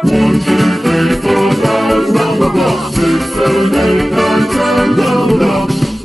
One, two, three, four, five.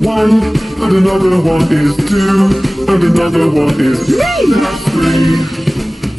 One, and another one is two, and another one is me. That's three.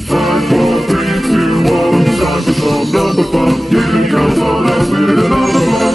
Five, four, three, two, one. Time for number fun. You can count on us with another block.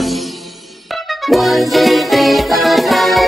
One, two, three, four, five.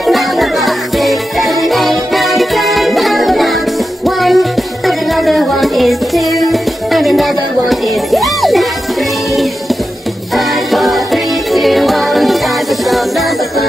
One, and another one is two, and another one is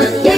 yeah.